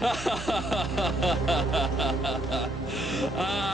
ah!